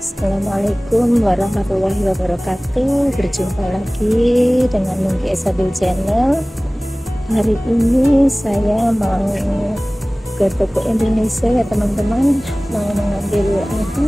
Assalamualaikum warahmatullahi wabarakatuh. Berjumpa lagi dengan Nungki Esabil Channel. Hari ini saya mau ke toko Indonesia ya teman-teman. Mau mengambil apa?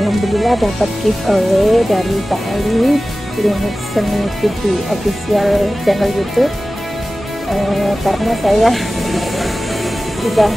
Alhamdulillah dapat giveaway dari Pak Ali Klinik Seni TV official channel Youtube. Eh, Karena saya sudah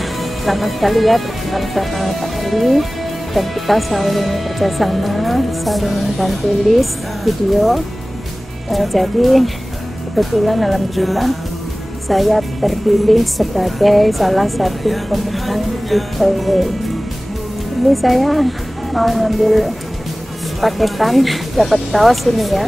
lama sekali ya berteman sama Pak Ali dan kita saling kerjasama saling bantu list video. Uh, jadi kebetulan alhamdulillah saya terpilih sebagai salah satu pemenang giveaway ini saya mau ngambil paketan dapat kaos ini ya.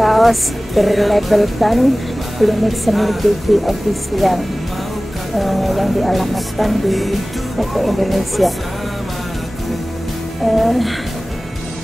Kaos berlabelkan klinik seni TV official uh, yang dialamatkan di toko Indonesia eh,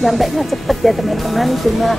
nya cepet ya teman-teman. Cuma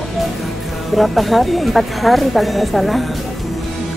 berapa hari? Empat hari kalau nggak salah.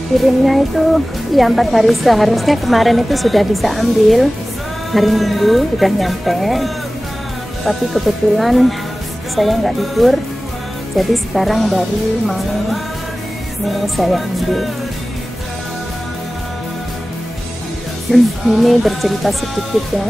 Kirimnya itu ya empat hari. Seharusnya kemarin itu sudah bisa ambil. Hari minggu sudah nyampe. Tapi kebetulan saya nggak tidur. Jadi sekarang baru mau mau saya ambil. Hmm, ini bercerita sedikit ya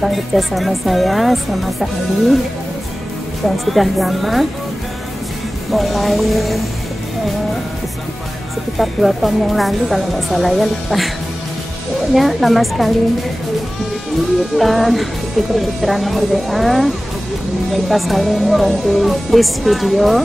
tentang kerjasama saya sama Kak Ali yang sudah lama mulai eh, sekitar dua tahun yang lalu kalau nggak salah ya lupa. Pokoknya lama sekali. Kita tuker-tukeran nomor WA kita saling bantu list video.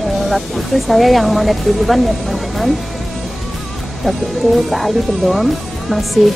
Eh, waktu itu saya yang monet duluan ya teman-teman. Waktu itu Kak Ali belum masih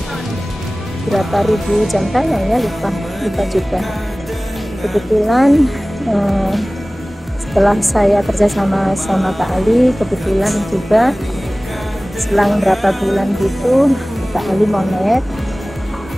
berapa ribu jam tayang ya lupa. Lupa juga. Kebetulan eh, setelah saya kerja sama sama Pak Ali kebetulan juga selang berapa bulan gitu Pak Ali monet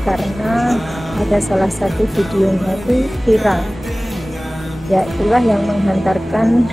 karena ada salah satu videonya itu viral. Ya itulah yang menghantarkan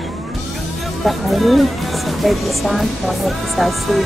Pak Ali sampai bisa monetisasi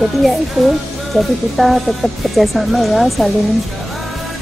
jadi ya itu jadi kita tetap kerjasama ya saling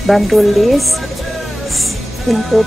bantu list untuk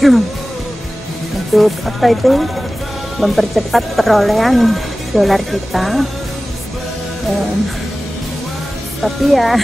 untuk apa itu? Mempercepat perolehan dolar kita. Um, tapi ya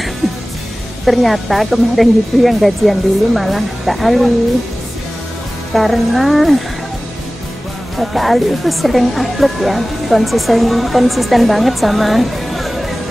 ternyata kemarin itu yang gajian dulu malah Kak Ali. Karena Kak Ali itu sering upload ya konsisten konsisten banget sama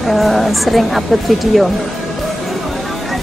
uh, sering upload video.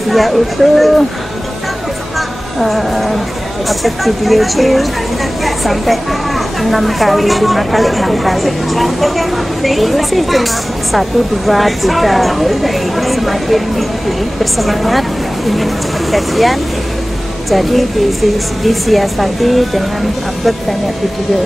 Dia itu uh, upload video itu sampai enam kali lima kali enam kali. Dulu sih cuma satu dua tiga. Semakin bersemangat ingin cepat jadi disiasati dengan upload banyak video.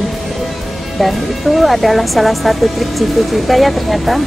Dan itu adalah salah satu trik jitu juga ya ternyata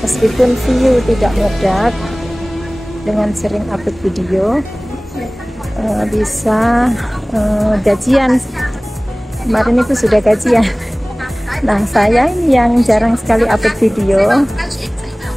meskipun view tidak meledak dengan sering upload video uh, bisa uh, gajian. Kemarin itu sudah gajian. Nah saya ini yang jarang sekali upload video.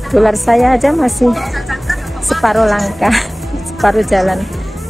Dolar saya aja masih separuh langkah separuh jalan.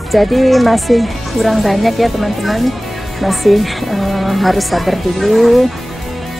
Jadi masih kurang banyak ya teman-teman. Masih uh, harus sabar dulu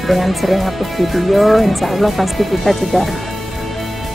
dengan sering upload video insya Allah pasti kita juga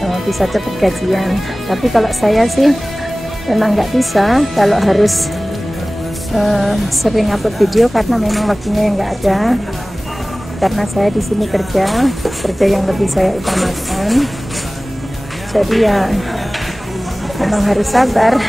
uh, bisa cepat gajian. Tapi kalau saya sih memang nggak bisa kalau harus uh, sering upload video karena memang waktunya yang nggak ada. Karena saya di sini kerja kerja yang lebih saya utamakan. Jadi ya memang harus sabar.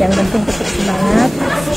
Yang penting tetap semangat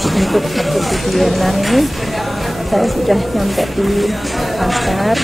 untuk upload video nah saya sudah nyampe di pasar.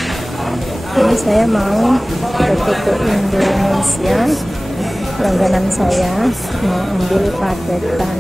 Ini saya mau ke toko Indonesia. Langganan saya mau ambil paketan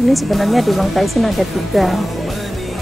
ini sebenarnya di Wang Taisun ada tiga.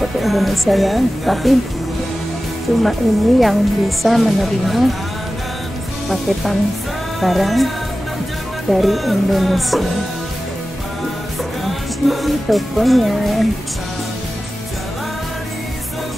Toko Indonesia ya. Tapi cuma ini yang bisa menerima paketan barang dari Indonesia. Nah, ini tokonya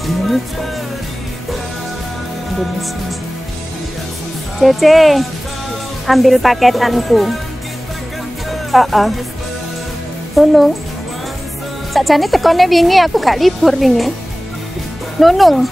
ini Indonesia Cece ambil paketanku uh -uh. Nunung sakjane tekone wingi aku gak libur wingi Nunung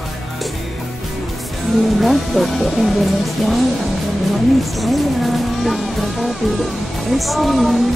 Inilah foto Indonesia yang saya berada di sini.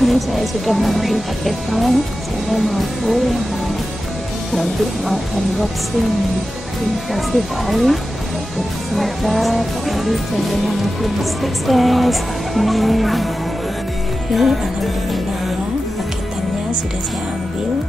Ini saya sudah mengambil paketan, saya mau pulang. Nanti mau unboxing. Pak Ali. Semoga Pak Ali makin sukses. Ini alhamdulillah ya, paketannya sudah saya ambil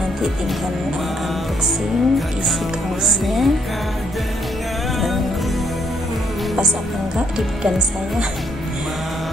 nanti tinggal unboxing isi kaosnya pas apa enggak di badan saya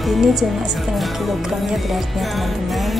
ini cuma setengah kilogram ya beratnya teman-teman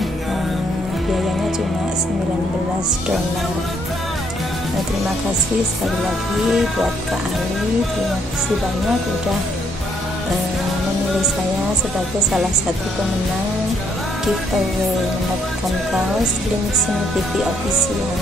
biayanya cuma 19 dolar. Nah, terima kasih sekali lagi buat Kak Ali. Terima kasih banyak udah um, memilih saya sebagai salah satu pemenang giveaway mendapatkan kaos Sini TV official.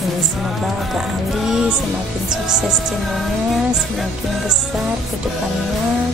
Ini semoga Kak Ali semakin sukses channelnya semakin besar ke depannya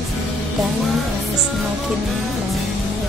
dan um, semakin um,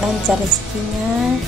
lancar rezekinya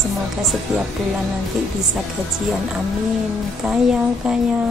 semoga setiap bulan nanti bisa gajian. Amin. Kaya kaya